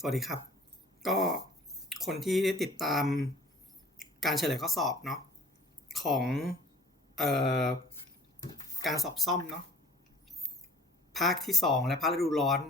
สวัสดีครับ ก็คนที่ได้ติดตามการเฉลยข้อสอบเนาะของเอ่อการสอบซ่อมเนาะภาคที่ 2 และภาคฤดูร้อน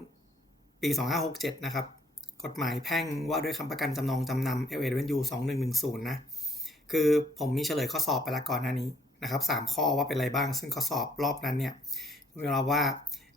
ปี 2567 นะครับ กฎหมายแพ่งว่าด้วยคำประกันจำนองจำนำ l a w 2110 นะ คือผมมีเฉลยข้อสอบไปแล้วก่อนหน้านี้นะครับ 3 ข้อว่าเป็นอะไรบ้าง ซึ่งข้อสอบรอบนั้นเนี่ยผมยอมรับว่า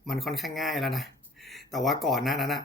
มันค่อนข้างง่ายแล้วนะ แต่ว่าก่อนหน้านั้นอะ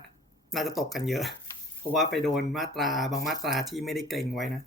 น่าจะตกกันเยอะ เพราะว่าไปโดนมาตราบางมาตราที่ไม่ได้เกรงไว้นะ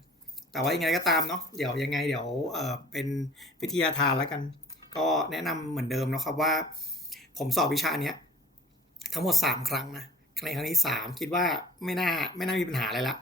แต่ว่ายังไงก็ตามเนาะเดี๋ยวยังไงเดี๋ยวเออเป็นวิทยาทานแล้วกัน ก็แนะนำเหมือนเดิมนะครับว่า ผมสอบวิชาเนี้ยทั้งหมด 3 ครั้งนะในครั้งที่ 3 คิดว่าไม่น่าไม่น่ามีปัญหาอะไรละ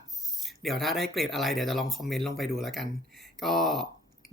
เดี๋ยวถ้าได้เกรดอะไรเดี๋ยวจะลองคอมเมนต์ลงไปดูแล้วกัน ก็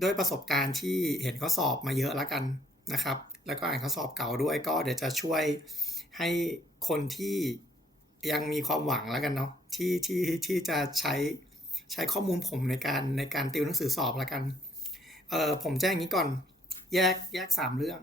ด้วยประสบการณ์ที่เห็นข้อสอบมาเยอะแล้วกันนะครับ แล้วก็อ่านข้อสอบเก่าด้วยก็เดี๋ยวจะช่วยให้คนที่ ยังมีความหวังแล้วกันเนาะที่ที่ที่จะใช้ใช้ข้อมูลผมในการในการติวหนังสือสอบแล้วกันเออผมแจ้งอย่างนี้ก่อน แยกแยกสามเรื่อง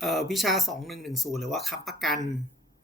เอ่อวิชา 2110 หรือว่าค้ำประกัน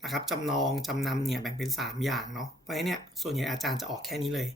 นะครับจำนองจำนำเนี่ยแบ่งเป็น 3 อย่างเนาะเพราะฉะนั้นเนี่ยส่วนใหญ่อาจารย์จะออกแค่นี้เลย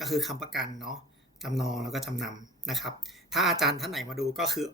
ก็คือค้ำประกันเนาะจำนองแล้วก็จำนำนะครับ ถ้าอาจารย์ท่านไหนมาดูก็คือ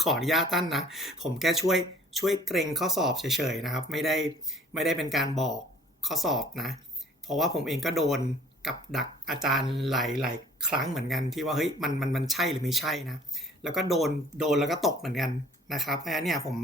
ขออนุญาตท่านนะ ผมแค่ช่วย ช่วยเกรงข้อสอบเฉยๆนะครับ ไม่ได้ไม่ได้เป็นการบอกข้อสอบนะ เพราะว่าผมเองก็โดนกับดักอาจารย์หลายหลายครั้งเหมือนกันที่ว่าเฮ้ยมันมันมันใช่หรือไม่ใช่นะ แล้วก็โดนโดนแล้วก็ตกเหมือนกันนะครับเพราะฉะนั้นเนี่ยผม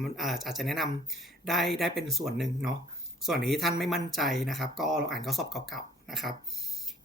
อาจจะแนะนำได้ได้เป็นส่วนหนึ่งเนาะส่วนที่ท่านไม่มั่นใจนะครับ ก็เราอ่านข้อสอบเก่าๆนะครับ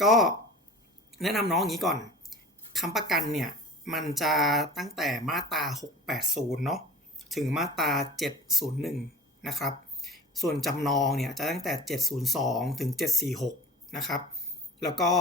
ก็แนะนำน้องอย่างนี้ก่อนคำประกันเนี่ยมันจะตั้งแต่มาตรา680 เนาะ ถึงมาตรา 701 นะครับ ส่วนจำนองเนี่ยจะตั้งแต่ 702 ถึง 746 นะครับ แล้วก็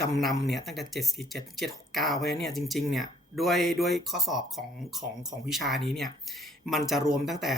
จำนำเนี่ยตั้งแต่ 747 769 เพราะฉะนั้นเนี่ยจริงๆ เนี่ยด้วยด้วยข้อสอบของของของวิชานี้เนี่ยมันจะรวมตั้งแต่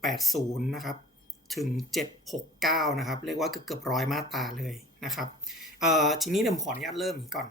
680 นะครับ ถึง 769 นะครับ เรียกว่าเกือบร้อยมาตราเลยนะครับเอ่อทีนี้เดี๋ยวผมขออนุญาตเริ่มอีกก่อน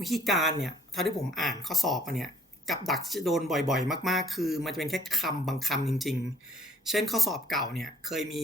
วิธีการเนี่ยถ้าที่ผมอ่านข้อสอบมาเนี่ย กับดักที่จะโดนบ่อยๆ มากๆ คือมันจะเป็นแค่คำบางคำจริง ๆ เช่นข้อสอบเก่าเนี่ยเคยมี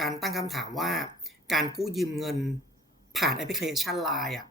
การตั้งคำถามว่า การกู้ยืมเงินผ่านแอปพลิเคชัน Line อะ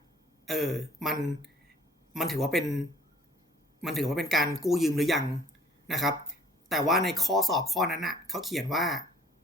เออมันมันถือว่าเป็น มันถือว่าเป็นการกู้ยืมหรือยังนะครับ แต่ว่าในข้อสอบข้อนั้นอะเขาเขียนว่า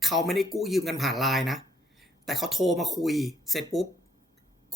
เขาไม่ได้กู้ยืมกันผ่านไลน์นะ แต่เขาโทรมาคุยเสร็จปุ๊บ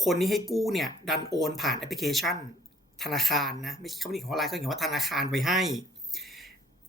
คนที่ให้กู้เนี่ยดันโอนผ่านแอปพลิเคชัน ธนาคารนะ ไม่ใช่เขาไม่ได้ของไลน์เขาเขียนว่าธนาคารไปให้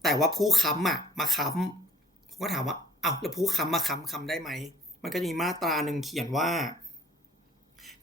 แต่ว่าผู้ค้ำอะมาค้ำผมก็ถามว่าเอ้าแล้วผู้ค้ำมาค้ำค้ำได้ไหม มันก็จะมีมาตราหนึ่งเขียนว่า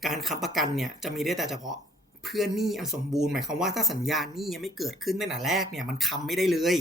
การค้ำประกันเนี่ยจะมีได้แต่เฉพาะเพื่อหนี้อันสมบูรณ์หมายความว่าถ้าสัญญาหนี้ยังไม่เกิดขึ้นตั้งแต่แรกเนี่ยมันค้ำไม่ได้เลย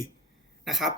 นะครับ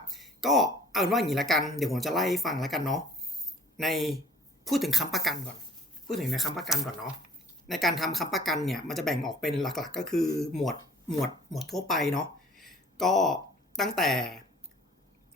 ก็เอาเป็นว่าอย่างนี้ละกันเดี๋ยวผมจะไล่ฟังล้วกันเนาะในพูดถึงค้ำประกันก่อน พูดถึงในค้ำประกันก่อนเนาะ ในการทำค้ำประกันเนี่ยมันจะแบ่งออกเป็นหลักๆ ก็คือหมวดหมวดหมวดทั่วไปเนาะก็ตั้งแต่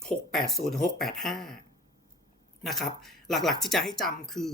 680ถึง685 นะครับ หลักๆที่จะให้จำคือ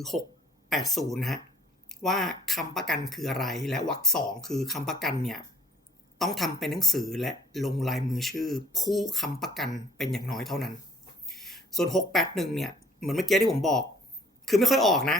680นะฮะ ว่าคำประกันคืออะไรและวรรคสองคือคำประกันเนี่ย ต้องทำเป็นหนังสือและลงลายมือชื่อ ผู้คำประกันเป็นอย่างน้อยเท่านั้น ส่วน 681 เนี่ย เหมือนเมื่อกี้ที่ผมบอก คือไม่ค่อยออกนะ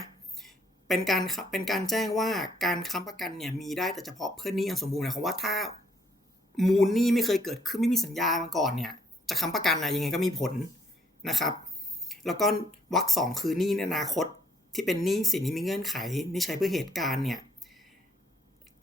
เป็นการเป็นการแจ้งว่าการค้ำประกันเนี่ยมีได้แต่เฉพาะเพื่อนหนี้อันสมบูรณ์นะคำว่าถ้ามูลหนี้ไม่เคยเกิดขึ้นไม่มีสัญญามาก่อนเนี่ยจะค้ำประกันนะยังไงก็มีผลนะครับ แล้วก็วรรคสองคือหนี้ในอนาคตที่เป็นหนี้สินที่มีเงื่อนไขที่ใช้เพื่อเหตุการณ์เนี่ย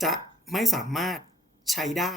จะไม่สามารถใช้ได้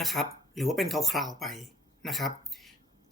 นะครับ หรือว่าเป็นคราวๆไปนะครับ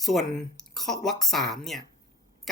ส่วนข้อวรรคสามเนี่ย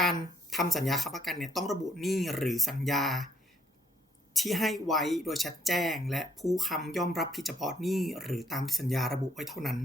การ ทำสัญญาค้ำประกันเนี่ยต้องระบุหนี้หรือสัญญา ที่ให้ไว้โดยชัดแจ้ง และผู้ค้ำย่อมรับผิดเฉพาะหนี้หรือตามที่สัญญาระบุไว้เท่านั้น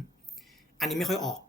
อันนี้ไม่ค่อยออก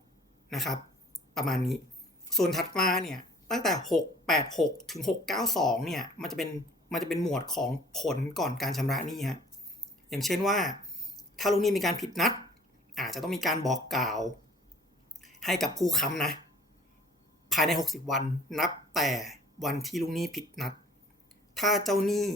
นะครับ ประมาณนี้ ส่วนถัดมาเนี่ยตั้งแต่ 686 ถึง 692 เนี่ย มันจะเป็น มันจะเป็นหมวดของผลก่อนการชำระหนี้ฮะ อย่างเช่นว่า ถ้าลูกหนี้มีการผิดนัด อาจจะต้องมีการบอกกล่าว ให้กับผู้ค้ำนะ ภายใน 60 วันนับแต่วันที่ลูกหนี้ผิดนัด ถ้าเจ้าหนี้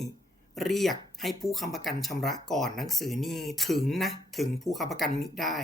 เรียกให้ผู้ค้ำประกันชำระก่อนหนังสือหนี้ถึงนะถึงผู้ค้ำประกันมิได้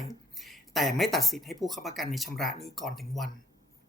แต่ไม่ตัดสิทธิ์ให้ผู้ค้ำประกันในชำระหนี้ก่อนถึงวัน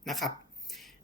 นะครับ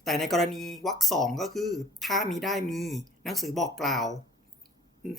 แต่ในกรณีวรรคสองก็คือ ถ้ามีได้มีหนังสือบอกกล่าว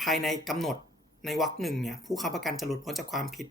ภายในกำหนดในวรรคหนึ่งเนี่ยผู้ค้ำประกันจะหลุดพ้นจากความผิด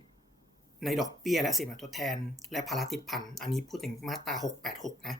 ในดอกเบี้ยและสินไหมทดแทน และภาระติดพันอันนี้พูดถึงมาตรา 686 นะ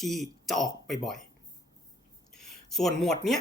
ที่จะออกบ่อยๆส่วนหมวดเนี้ย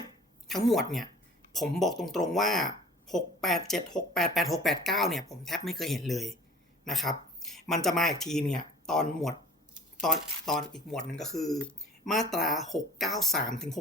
ทั้งหมวดเนี่ยผมบอกตรงๆว่า 687 688 689 เนี่ย ผมแทบไม่เคยเห็นเลยนะครับ มันจะมาอีกทีเนี่ย ตอนหมวดตอนตอนอีกหมวดหนึ่งก็คือ มาตรา 693 ถึง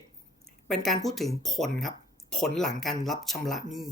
697 เป็นการพูดถึงผลครับ ผลหลังการรับชำระหนี้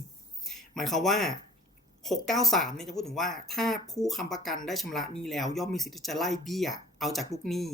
หมายความว่า 693 เนี่ยจะพูดถึงว่า ถ้าผู้ค้ำประกันได้ชำระหนี้แล้ว ย่อมมีสิทธิ์ที่จะไล่เบี้ย เอาจากลูกหนี้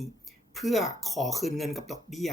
พื่อขอคืนเงินกับดอกเบี้ย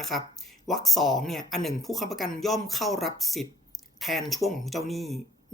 นะครับวรรคสองเนี่ยอันหนึ่งผู้ค้ำประกันย่อมเข้ารับสิทธิ์แทนช่วงของเจ้าหนี้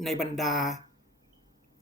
ในบรรดา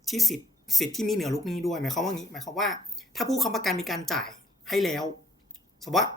ที่สิทธิ์สิทธิ์ที่มีเหนือลูกหนี้ด้วยหมายความว่างี้หมายความว่า ถ้าผู้ค้ำประกันมีการจ่ายให้แล้ว สมมติว่า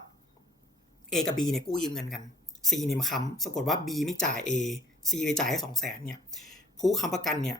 A กับ B เนี่ยกู้ยืมเงินกัน C เนี่ยมาค้ำสกฏว่า B ไม่จ่าย A C ไปจ่ายให้สองแสนเนี่ยผู้ค้ำประกันเนี่ย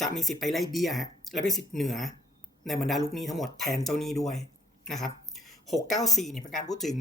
จะมีสิทธิ์ไปไล่เบี้ยฮะและเป็นสิทธิ์เหนือในบรรดาลูกหนี้ทั้งหมดแทนเจ้าหนี้ด้วยนะครับ 694เนี่ยเป็นการพูดถึง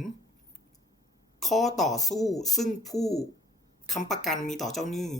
ข้อต่อสู้ซึ่งผู้ค้ำประกันมีต่อเจ้าหนี้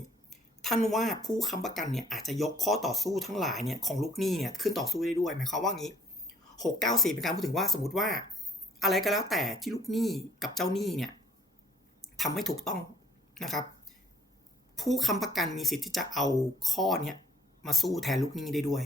ท่านว่าผู้ค้ำประกันเนี่ยอาจจะยกข้อต่อสู้ทั้งหลายเนี่ยของลูกหนี้เนี่ยขึ้นต่อสู้ได้ด้วยหมายความว่างี้ 694 เป็นการพูดถึงว่าสมมติว่า อะไรก็แล้วแต่ที่ลูกหนี้กับเจ้าหนี้เนี่ยทำไม่ถูกต้องนะครับ ผู้ค้ำประกันมีสิทธิ์ที่จะเอาข้อเนี้ยมาสู้แทนลูกหนี้ได้ด้วย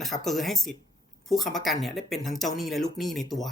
นะครับ ก็คือให้สิทธิ์ผู้ค้ำประกันเนี่ยได้เป็นทั้งเจ้าหนี้และลูกหนี้ในตัว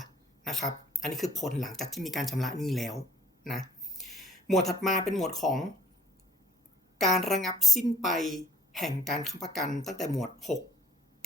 นะครับ อันนี้คือผลหลังจากที่มีการชำระหนี้แล้วนะหมวดถัดมาเป็นหมวดของ การระงับสิ้นไปแห่งการค้ำประกันตั้งแต่หมวด 6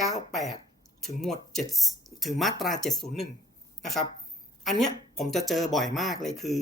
98 ถึงหมวด 7 ถึงมาตรา 701 นะครับ อันเนี้ยผมจะเจอบ่อยมากเลยคือ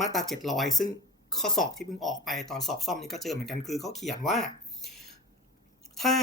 มาตรา 700 ซึ่งข้อสอบที่เพิ่งออกไปตอนสอบซ่อมนี้ก็เจอเหมือนกันคือเขาเขียนว่า ถ้า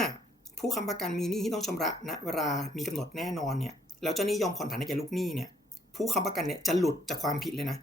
ผู้ค้ำประกันมีหนี้ที่ต้องชำระณเวลามีกำหนดแน่นอนเนี่ย แล้วเจ้าหนี้ยอมผ่อนผันให้แก่ลูกหนี้เนี่ย ผู้ค้ำประกันเนี่ยจะหลุดจากความผิดเลยนะ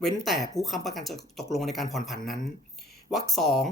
เว้นแต่ผู้ค้ำประกันจะตกลงในการผ่อนผันนั้นวรรคสอง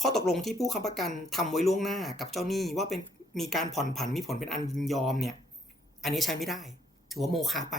ข้อตกลงที่ผู้ค้ำประกันทำไว้ล่วงหน้ากับเจ้าหนี้ว่าเป็นมีการผ่อนผันมีผลเป็นอันยินยอมเนี่ย อันนี้ใช้ไม่ได้ ถือว่าโมฆะไป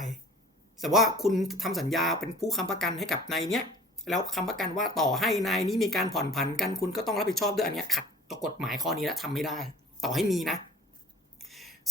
แต่ว่าคุณทำสัญญาเป็นผู้ค้ำประกันให้กับนายเนี้ยแล้วค้ำประกันว่าต่อให้นายนี้มีการผ่อนผันกันคุณก็ต้องรับผิดชอบด้วยอันเนี้ยขัดต่อกฎหมายข้อนี้แล้วทำไม่ได้ ต่อให้มีนะ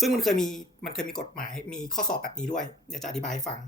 ซึ่งมันเคยมีมันเคยมีกฎหมายมีข้อสอบแบบนี้ด้วยเดี๋ยวจะอธิบายฟัง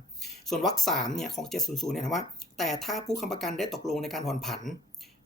ส่วนวรรคสามเนี่ยของ 700 เนี่ยนะว่า แต่ถ้าผู้ค้ำประกันได้ตกลงในการผ่อนผัน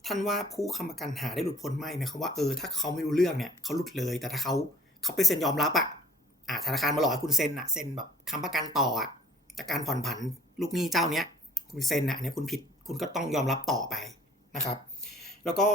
ท่านว่าผู้ค้ำประกันหาได้หลุดพ้นไหมหมายความว่าเออถ้าเขาไม่รู้เรื่องเนี่ยเขาหลุดเลย แต่ถ้าเขาเขาไปเซ็นยอมรับอะอะธนาคารมาหลอกให้คุณเซ็นอะเซ็นแบบค้ำประกันต่ออะจากการผ่อนผันลูกหนี้เจ้าเนี้ยคุณเซ็นอะเนี่ยคุณผิดคุณก็ต้องยอมรับต่อไปนะครับ แล้วก็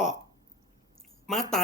มาตรา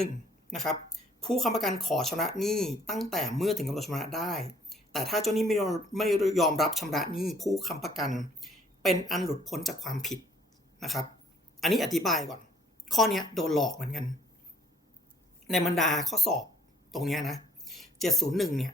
701 นะครับ ผู้ค้ำประกันขอชำระหนี้ตั้งแต่เมื่อถึงกำหนดชำระได้ แต่ถ้าเจ้าหนี้ไม่ยอมไม่ยอมรับชำระหนี้ผู้ค้ำประกัน เป็นอันหลุดพ้นจากความผิดนะครับ อันนี้อธิบายก่อน ข้อนี้โดนหลอกเหมือนกัน ในบรรดาข้อสอบตรงนี้นะ 701 เนี่ย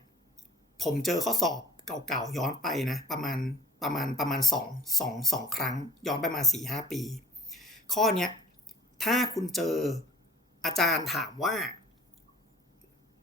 ผมเจอข้อสอบเก่าๆย้อนไปนะ ประมาณประมาณประมาณ 2 2 2 ครั้ง ย้อนไปมา4 5 ปี ข้อนี้ถ้าคุณเจออาจารย์ถามว่า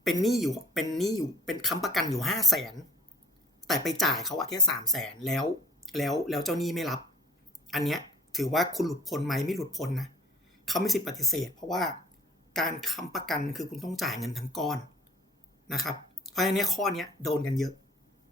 เป็นหนี้อยู่เป็นหนี้อยู่เป็นค้ำประกันอยู่ห้าแสนแต่ไปจ่ายเขาอะแค่สามแสนแล้วแล้วแล้วเจ้าหนี้ไม่รับ อันเนี้ยถือว่าคุณหลุดพ้นไหมไม่หลุดพ้นนะเขาไม่สิทธิปฏิเสธ เพราะว่าการค้ำประกันคือคุณต้องจ่ายเงินทั้งก้อนนะครับ เพราะฉะนั้นข้อเนี้ยโดนกันเยอะ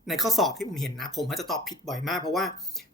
ในข้อสอบที่ผมเห็นนะ ผมก็จะตอบผิดบ่อยมาก เพราะว่า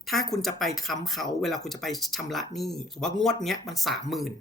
ถ้าคุณจะไปค้ำเขาเวลาคุณจะไปชำระหนี้สมมติว่างวดเนี้ยมันสามหมื่น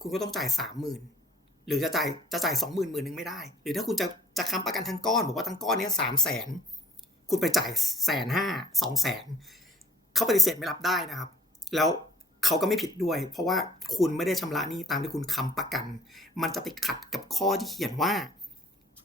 คุณก็ต้องจ่ายสามหมื่น หรือจะจ่ายจะจ่ายสองหมื่นหมื่นหนึ่งไม่ได้ หรือถ้าคุณจะจะค้ำประกันทั้งก้อน บอกว่าทั้งก้อนเนี้ยสามแสนคุณไปจ่ายแสนห้าสองแสนเขาปฏิเสธไม่รับได้นะครับ แล้วเขาก็ไม่ผิดด้วย เพราะว่าคุณไม่ได้ชำระหนี้ตามที่คุณค้ำประกัน มันจะไปขัดกับข้อที่เขียนว่า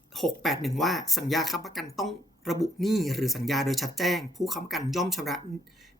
681 ว่าสัญญาค้ำประกันต้องระบุหนี้หรือสัญญาโดยชัดแจ้ง ผู้ค้ำประกันย่อมชำระ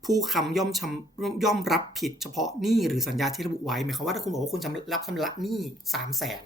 ผู้ค้ำย่อมชำย่อมรับผิดเฉพาะหนี้หรือสัญญาที่ระบุไว้หมายความว่าถ้าคุณบอกว่าคุณจะรับชำระหนี้สามแสน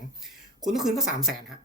คุณต้องคืนก็สามแสนฮะ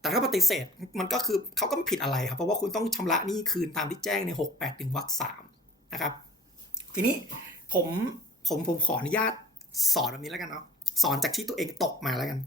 แต่ถ้าปฏิเสธมันก็คือเขาก็ไม่ผิดอะไรครับเพราะว่าคุณต้องชำระหนี้คืนตามที่แจ้งใน6 8ถึงวรรคสามนะครับ ทีนี้ผมผมผมขออนุญาตสอนแบบนี้แล้วกันเนาะสอนจากที่ตัวเองตกมาแล้วกัน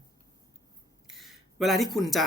เวลาที่คุณจะ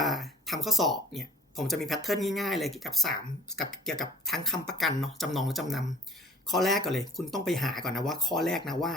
ทำข้อสอบเนี่ย ผมจะมีแพทเทิร์นง่ายๆเลยเกี่ยวกับสามกับเกี่ยวกับทั้งคำประกันเนาะจำนองและจำนำ ข้อแรกก่อนเลย คุณต้องไปหาก่อนนะว่า ข้อแรกนะว่า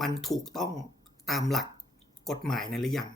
มันถูกต้องตามหลักกฎหมายนะหรือยัง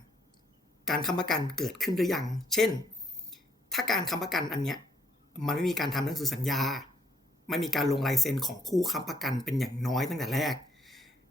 การค้ำประกันเกิดขึ้นหรือยัง เช่น ถ้าการค้ำประกันอันเนี้ยมันไม่มีการทำหนังสือสัญญา ไม่มีการลงลายเซ็นของผู้ค้ำประกันเป็นอย่างน้อยตั้งแต่แรก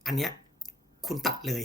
อันเนี้ยคุณตัดเลย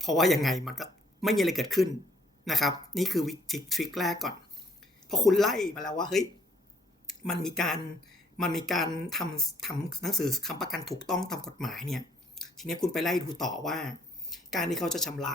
เพราะว่ายังไงมันก็ไม่มีอะไรเกิดขึ้นนะครับ นี่คือวิธีทริคแรกก่อนพอคุณไล่มาแล้วว่าเฮ้ยมันมีการ มันมีการทำทำหนังสือคำประกันถูกต้องตามกฎหมายเนี่ย ทีนี้คุณไปไล่ดูต่อว่า การที่เขาจะชำระ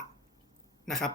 นะครับ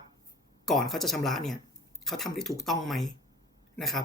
ก่อนเขาจะชำระเนี่ยเขาทำได้ถูกต้องไหมนะครับ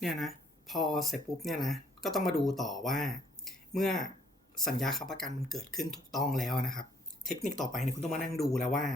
เนี่ยนะ พอเสร็จปุ๊บเนี่ยนะ ก็ต้องมาดูต่อว่า เมื่อสัญญาค้ำประกันมันเกิดขึ้นถูกต้องแล้วนะครับ เทคนิคต่อไปเนี่ยคุณต้องมานั่งดูแล้วว่า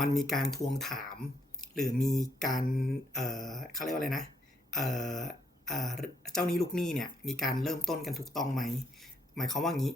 มันมีการทวงถาม หรือมีการเเขาเรียกว่าอะไรนะ เจ้าหนี้ลูกหนี้เนี่ยมีการเริ่มต้นกันถูกต้องไหม หมายความว่างี้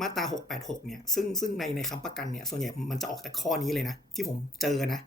มาตรา 686 เนี่ย ซึ่งซึ่งในในคำประกันเนี่ย ส่วนใหญ่มันจะออกแต่ข้อนี้เลยนะ ที่ผมเจอนะ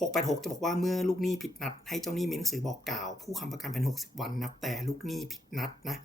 686 จะบอกว่าเมื่อลูกหนี้ผิดนัด ให้เจ้าหนี้มีหนังสือบอกกล่าว ผู้ค้ำประกันเป็น60 วันนับแต่ลูกหนี้ผิดนัดนะ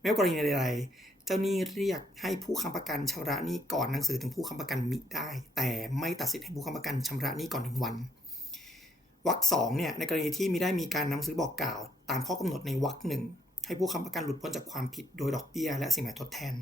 ไม่ว่ากรณีใดๆ เจ้าหนี้เรียกให้ผู้ค้ำประกันชำระหนี้ก่อนหนังสือถึงผู้ค้ำประกันมิได้ แต่ไม่ตัดสิทธิ์ให้ผู้ค้ำประกันชำระหนี้ก่อนหนึ่งวัน วรรคสองเนี่ยในกรณีที่มิได้มีการนำซื้อบอกกล่าว ตามข้อกำหนดในวรรคหนึ่งให้ผู้ค้ำประกันหลุดพ้นจากความผิดโดยดอกเบี้ย และสิ่งใหม่ทดแทน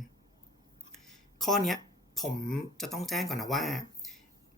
ข้อเนี้ผมจะต้องแจ้งก่อนนะว่า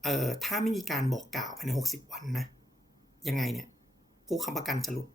เอ่อถ้าไม่มีการบอกกล่าวภายใน 60 วันนะยังไงเนี่ยผู้ค้ำประกันจะหลุด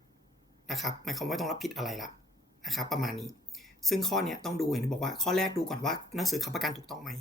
นะครับหมายความว่าต้องรับผิดอะไรละนะครับประมาณนี้ ซึ่งข้อเนี้ยต้องดูอย่างที่บอกว่าข้อแรกดูก่อนว่าหนังสือค้ำประกันถูกต้องไหม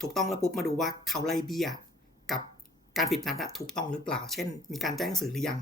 ถูกต้องแล้วปุ๊บมาดูว่าเขาไล่เบี้ยกับ การผิดนัดถูกต้องหรือเปล่า เช่น มีการแจ้งหนังสือหรือยัง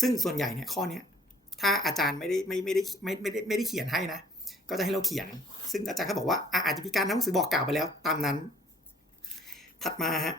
ซึ่งส่วนใหญ่เนี่ยข้อเนี้ยถ้าอาจารย์ไม่ได้ไม่ไม่ได้ไม่ไม่ได้ไม่ได้เขียนให้นะ ก็จะให้เราเขียน ซึ่งอาจารย์เขาบอกว่าอาจจะมีการทำหนังสือบอกกล่าวไปแล้วตามนั้น ถัดมาฮะ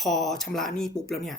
พอชำระหนี้ปุ๊บแล้วเนี่ย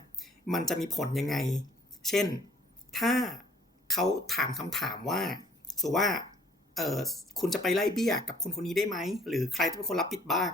มันจะมีผลยังไง เช่น ถ้าเขาถามคำถามว่าสมมติว่าเออคุณจะไปไล่เบี้ยกับคนคนนี้ได้ไหม หรือใครจะเป็นคนรับผิดบ้าง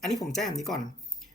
อันนี้ผมแจ้งนี้ก่อน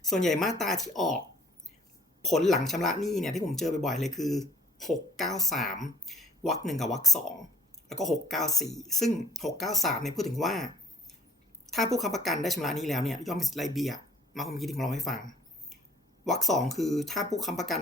ส่วนใหญ่มาตราที่ออก ผลหลังชำระหนี้เนี่ยที่ผมเจอบ่อยๆเลยคือ 693วรรคหนึ่งกับวรรคสองแล้วก็ 694 ซึ่ง 693เนี่ยพูดถึงว่า ถ้าผู้ค้ำประกันได้ชำระหนี้แล้วเนี่ยย่อมมีสิทธิ์ไล่เบี้ยมาผมคิดถึงลองให้ฟังวรรคสองคือถ้าผู้ค้ำประกัน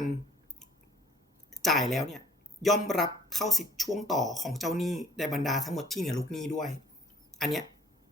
จ่ายแล้วเนี่ยย่อมรับเข้าสิทธิ์ช่วงต่อของเจ้าหนี้ในบรรดาทั้งหมดที่เหนือลูกหนี้ด้วย อันเนี้ย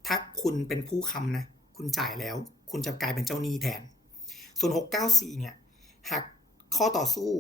ถ้าคุณเป็นผู้ค้ำนะ คุณจ่ายแล้ว คุณจะกลายเป็นเจ้าหนี้แทน ส่วน 694 เนี่ย หากข้อต่อสู้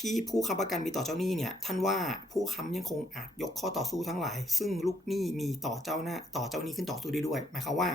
ที่ผู้ค้ำประกันมีต่อเจ้าหนี้เนี่ยท่านว่าผู้ค้ำยังคงอาจยกข้อต่อสู้ทั้งหลาย ซึ่งลูกหนี้มีต่อเจ้าหน้าต่อเจ้าหนี้ขึ้นต่อสู้ได้ด้วย หมายความว่า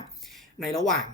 ในระหว่าง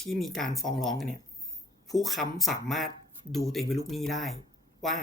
ที่มีการฟ้องร้องกันเนี่ยผู้ค้ำสามารถดูตัวเองเป็นลูกหนี้ได้ ว่า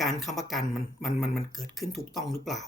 การค้ำประกันมันมันมันมันเกิดขึ้นถูกต้องหรือเปล่า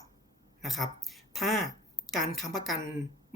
นะครับ ถ้าการค้ำประกัน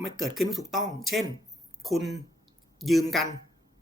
ไม่เกิดขึ้นไม่ถูกต้อง เช่น คุณยืมกัน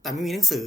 แต่ไม่มีหนังสือ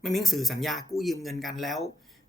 ไม่มีหนังสือสัญญากู้ยืมเงินกันแล้ว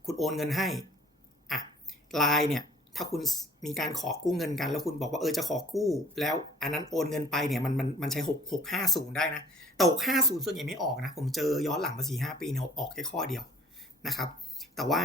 คุณโอนเงินให้อะไลน์เนี่ยถ้าคุณมีการขอกู้เงินกัน แล้วคุณบอกว่าเออจะขอกู้ แล้วอันนั้นโอนเงินไปเนี่ยมันมันมันใช้หกหกห้าศูนย์ได้นะแต่หกห้าศูนย์ส่วนใหญ่ไม่ออกนะ ผมเจอย้อนหลังมาสี่ห้าปีเนี่ยออกแค่ข้อเดียวนะครับ แต่ว่า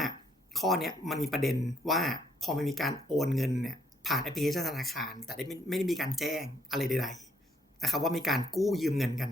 ข้อเนี้ยมันมีประเด็นว่าพอมันมีการโอนเงินเนี่ยผ่านแอปพลิเคชันธนาคาร แต่ไม่ไม่ได้มีการแจ้งอะไรใด ๆ นะครับ ว่ามีการกู้ยืมเงินกัน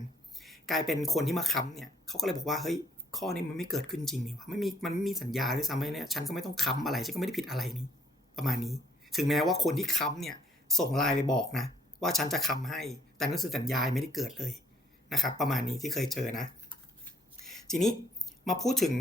กลายเป็นคนที่มาค้ำเนี่ยเขาก็เลยบอกว่าเฮ้ย ข้อนี้มันไม่เกิดขึ้นจริงนี่วะไม่มีมันไม่มีสัญญาด้วยซ้ำไหมเนี่ยฉันก็ไม่ต้องค้ำอะไรฉันก็ไม่ได้ผิดอะไรนี่ประมาณนี้ ถึงแม้ว่าคนที่ค้ำเนี่ยส่งไลน์ไปบอกนะ ว่าฉันจะค้ำให้ แต่หนังสือสัญญาไม่ได้เกิดเลยนะครับ ประมาณนี้ที่เคยเจอนะ ทีนี้มาพูดถึง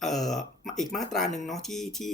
เอ่ออีกมาตราหนึ่งเนาะที่ที่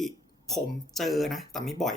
ผมเจอนะ แต่ไม่บ่อย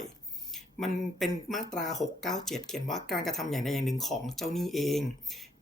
มันเป็นมาตรา 697 เขียนว่าการกระทำอย่างใดอย่างหนึ่งของเจ้าหนี้เอง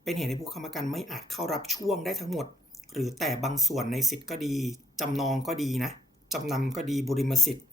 เป็นเหตุให้ผู้ค้ำประกันไม่อาจเข้ารับช่วงได้ทั้งหมด หรือแต่บางส่วนในสิทธิ์ก็ดี จำนองก็ดีนะจำนำก็ดีบุริมสิทธิ์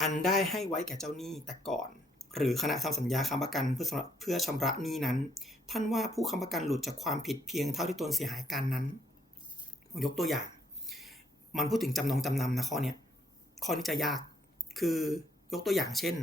อันได้ให้ไว้แก่เจ้าหนี้แต่ก่อน หรือขณะทำสัญญาค้ำประกันเพื่อเพื่อชำระหนี้นั้น ท่านว่าผู้ค้ำประกันหลุดจากความผิดเพียงเท่าที่ตนเสียหายการนั้นผมยกตัวอย่าง มันพูดถึงจำนองจำนำนะข้อเนี้ยข้อนี้จะยากคือยกตัวอย่างเช่น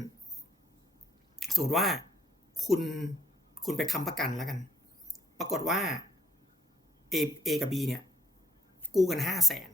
สมมติว่าคุณคุณไปค้ำประกันแล้วกัน ปรากฏว่า A A กับ B เนี่ยกู้กันห้าแสน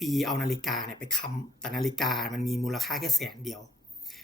ปีเอานาฬิกาเนี่ยไปค้ำแต่นาฬิกามันมีมูลค่าแค่แสนเดียว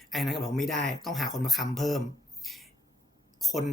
ไอ้นั้นก็บอกไม่ได้ต้องหาคนมาค้ำเพิ่ม คน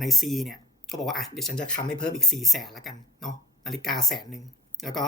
ในซีเนี่ยก็บอกว่าอะเดี๋ยวฉันจะค้ำให้เพิ่มอีกสี่แสนละกันเนาะนาฬิกาแสนหนึ่งแล้วก็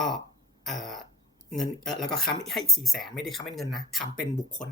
เงินแล้วก็ค้ำให้อีกสี่แสนไม่ได้ค้ำเป็นเงินนะค้ำเป็นบุคคล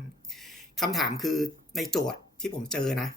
คำถามคือในโจทย์ที่ผมเจอนะ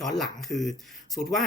ย้อนหลังคือสมมติว่า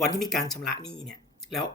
วันที่มีการชำระหนี้เนี่ย แล้ว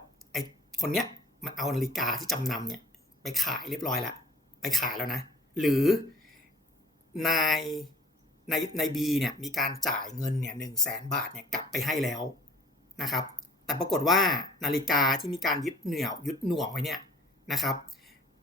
คนเนี้ยมันเอานาฬิกาที่จำนำเนี่ย ไปขายเรียบร้อยแล้วไปขายแล้วนะ หรือนายในในบีเนี่ยมีการจ่ายเงินเนี่ยหนึ่งแสนบาทเนี่ยกลับไปให้แล้วนะครับ แต่ปรากฏว่านาฬิกาที่มีการยึดเหนี่ยวยึดหน่วงไว้เนี่ยนะครับ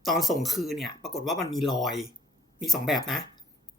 ตอนส่งคืนเนี่ยปรากฏว่ามันมีรอยมีสองแบบนะ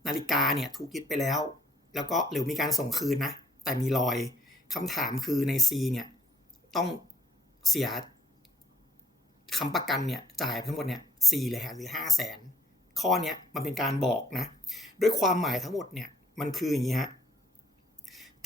นาฬิกาเนี่ยถูกยึดไปแล้ว แล้วก็หรือมีการส่งคืนนะ แต่มีรอยคำถามคือใน C เนี่ยต้องเสีย คำประกันเนี่ยจ่ายทั้งหมดเนี่ยสี่เลยฮะหรือห้าแสนข้อเนี้ยมันเป็นการบอกนะด้วยความหมายทั้งหมดเนี่ยมันคืออย่างนี้ฮะ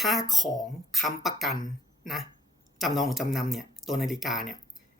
ถ้าของคำประกันนะจำนองหรือจำนำเนี่ยตัวนาฬิกาเนี่ย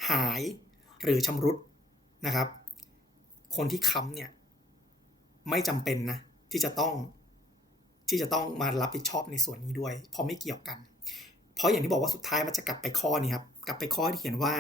หายหรือชำรุดนะครับ คนที่ค้ำเนี่ยไม่จำเป็นนะที่จะต้องที่จะต้องมารับผิดชอบในส่วนนี้ด้วย เพราะไม่เกี่ยวกัน เพราะอย่างที่บอกว่าสุดท้ายมันจะกลับไปข้อนี้ครับ กลับไปข้อที่เขียนว่า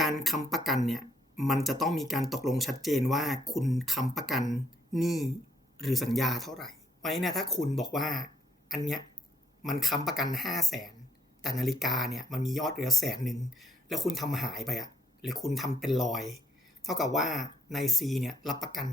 การค้ำประกันเนี่ยมันจะต้องมีการตกลงชัดเจนว่าคุณค้ำประกันหนี้หรือสัญญาเท่าไหร่เพราะฉะนั้นถ้าคุณบอกว่าอันเนี้ยมันค้ำประกัน 5 0 0แสนแต่นาฬิกาเนี่ยมันมียอดเหลือแสนหนึ่งแล้วคุณทำหายไปอะหรือคุณทำเป็นรอย เท่ากับว่าใน C เนี่ยรับประกัน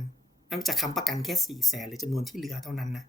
นั่นจะค้ำประกันแค่4ี่แสนหรือจำนวนที่เหลือเท่านั้นนะ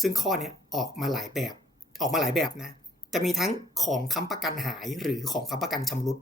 ซึ่งข้อเนี้ยออกมาหลายแบบออกมาหลายแบบนะ จะมีทั้งของค้ำประกันหายหรือของค้ำประกันชำรุด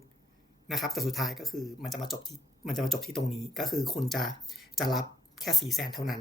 นะครับ แต่สุดท้ายก็คือมันจะมาจบที่มันจะมาจบที่ตรงนี้ ก็คือคุณจะจะรับแค่สี่แสนเท่านั้น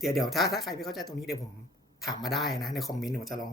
เดี๋ยวเดี๋ยวถ้าถ้าใครไม่เข้าใจตรงนี้เดี๋ยวผมถามมาได้นะ ในคอมเมนต์เดี๋ยวผมจะลอง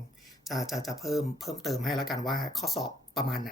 จะจะจะเพิ่มเพิ่มเติมให้แล้วกันว่าข้อสอบประมาณไหน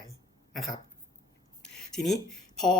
นะครับ ทีนี้พอ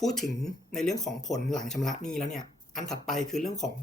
พูดถึงในเรื่องของผลหลังชำระหนี้แล้วเนี่ย อันถัดไปคือเรื่องของ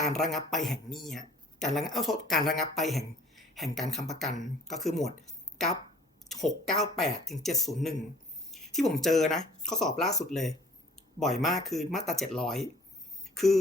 การระงับไปแห่งหนี้การระงับเอาโทษการระงับไปแห่งแห่งการค้ำประกันก็คือหมวด9 698ถึง701 ที่ผมเจอนะข้อสอบล่าสุดเลย บ่อยมากคือมาตรา700คือ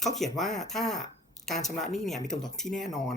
เขาเขียนว่าถ้าการชำระหนี้เนี่ยมีกำหนดที่แน่นอน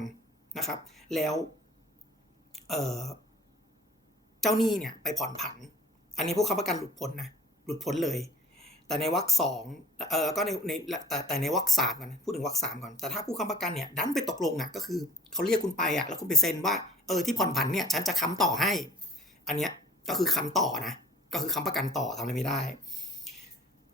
นะครับ แล้วเเจ้าหนี้เนี่ยไปผ่อนผัน อันนี้พวกค้ำประกันหลุดพ้นนะหลุดพ้นเลย แต่ในวรรคสองเออก็ในในแต่แต่ในวรรคสามก่อนพูดถึงวรรคสามก่อนแต่ถ้าผู้ค้ำประกันเนี่ยดันไปตกลงอะก็คือเขาเรียกคุณไปอะแล้วคุณไปเซ็นว่าเออที่ผ่อนผันเนี่ยฉันจะค้ำต่อให้ อันเนี้ยก็คือค้ำต่อนะ ก็คือค้ำประกันต่อทำอะไรไม่ได้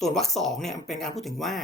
ส่วนวรรคสองเนี่ยเป็นการพูดถึงว่า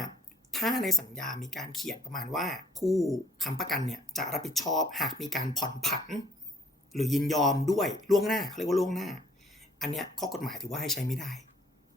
ถ้าในสัญญามีการเขียนประมาณว่า ผู้ค้ำประกันเนี่ยจะรับผิดชอบหากมีการผ่อนผัน หรือยินยอมด้วยล่วงหน้าเขาเรียกว่าล่วงหน้า อันเนี้ยข้อกฎหมายถือว่าให้ใช้ไม่ได้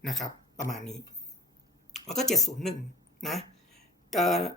นะครับ ประมาณนี้ แล้วก็ 701 นะ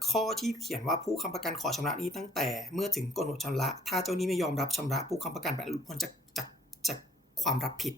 ข้อที่เขียนว่าผู้ค้ำประกันขอชำระหนี้ตั้งแต่เมื่อถึงกำหนดชำระ ถ้าเจ้าหนี้ไม่ยอมรับชำระผู้ค้ำประกันแบบหลุดพ้นจากจากจากความรับผิด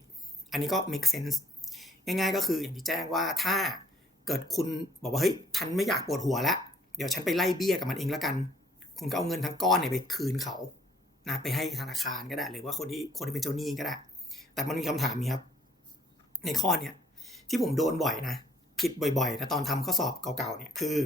อันนี้ก็ make sense ง่ายๆ ก็คืออย่างที่แจ้งว่าถ้าเกิดคุณบอกว่าเฮ้ยฉันไม่อยากปวดหัวแล้ว เดี๋ยวฉันไปไล่เบี้ยกับมันเองแล้วกัน คุณก็เอาเงินทั้งก้อนเนี่ยไปคืนเขานะไปให้ธนาคารก็ได้ หรือว่าคนที่คนที่เป็นเจ้าหนี้ก็ได้ แต่มันมีคำถามนี้ครับ ในข้อเนี้ยที่ผมโดนบ่อยนะ ผิดบ่อยๆนะตอนทำข้อสอบเก่าๆเนี่ยคือ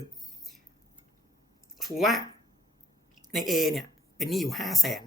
ถือว่าใน A เนี่ยเป็นหนี้อยู่ห้าแสน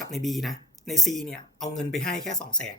กับใน B นะใน C เนี่ยเอาเงินไปให้แค่สองแสน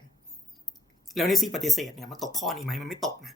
แล้วใน C ปฏิเสธเนี่ยมันตกข้อนี้ไหมมันไม่ตกนะ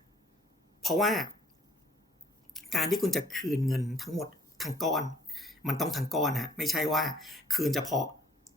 เพราะว่าการที่คุณจะคืนเงินทั้งหมดทั้งก้อน มันต้องทั้งก้อนนะไม่ใช่ว่าคืนเฉพาะ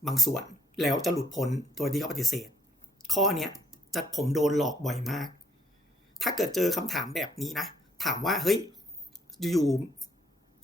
บางส่วนแล้วจะหลุดพ้นตัวที่เขาปฏิเสธ ข้อเนี้ยจะผมโดนหลอกบ่อยมาก ถ้าเกิดเจอคำถามแบบนี้นะ ถามว่าเฮ้ยอยู่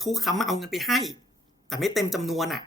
ผู้ค้ำมาเอาเงินไปให้ แต่ไม่เต็มจำนวนอะ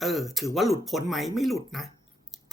เออ ถือว่าหลุดพ้นไหมไม่หลุดนะ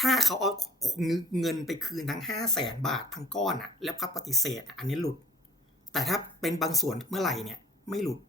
ถ้าเขาเอาเงินไปคืนทั้งห้าแสนบาททั้งก้อนอะ แล้วเขาปฏิเสธอันนี้หลุด แต่ถ้าเป็นบางส่วนเมื่อไหร่เนี่ยไม่หลุด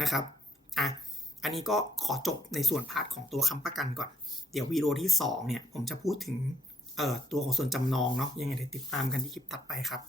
นะครับอะอันนี้ก็ขอจบในส่วนพาร์ทของตัวค้ำประกันก่อน เดี๋ยววีดีโอที่ 2 เนี่ย ผมจะพูดถึงเอ่อตัวของส่วนจำนองเนาะยังไงเดี๋ยวติดตามกันที่คลิปถัดไปครับ